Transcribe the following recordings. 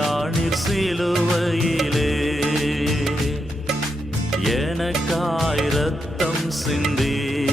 யானிற் சிலுவையிலே. எனக்காய் ரத்தம் சிந்தி.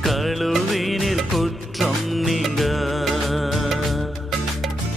கழுவினில் குற்றம் நீங்க.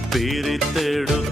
பிரித்தெடு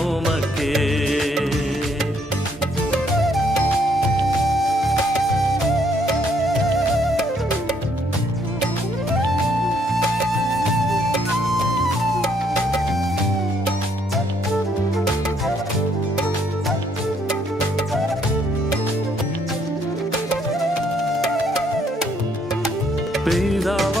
olvidaba.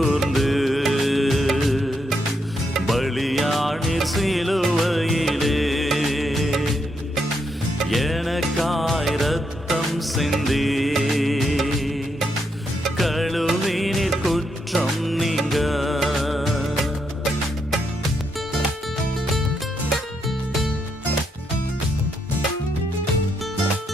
கூர்ந்து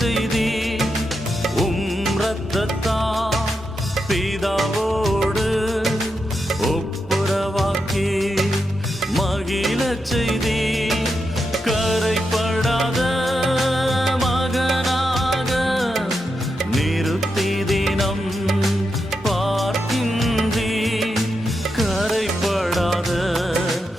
செய்தி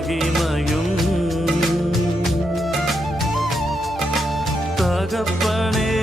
மகிமையும். தகப்பனே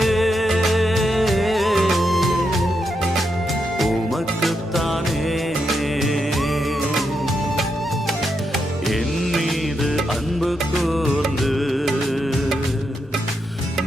உமக்குத்தானே. என் மீது அன்பு கூர்ந்து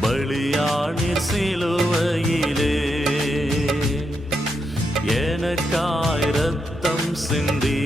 பலியாளிர் சிலுவையிலே எனக்காய் சிந்தி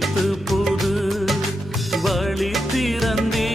விழித்து புது வழி திறந்தே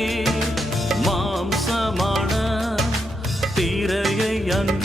மாம்சமான திரையை அன்று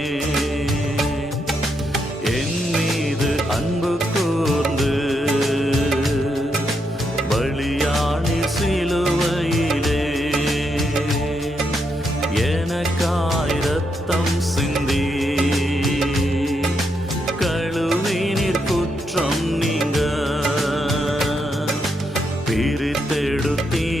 பிரித்தெடுத்தீர்